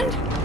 friend!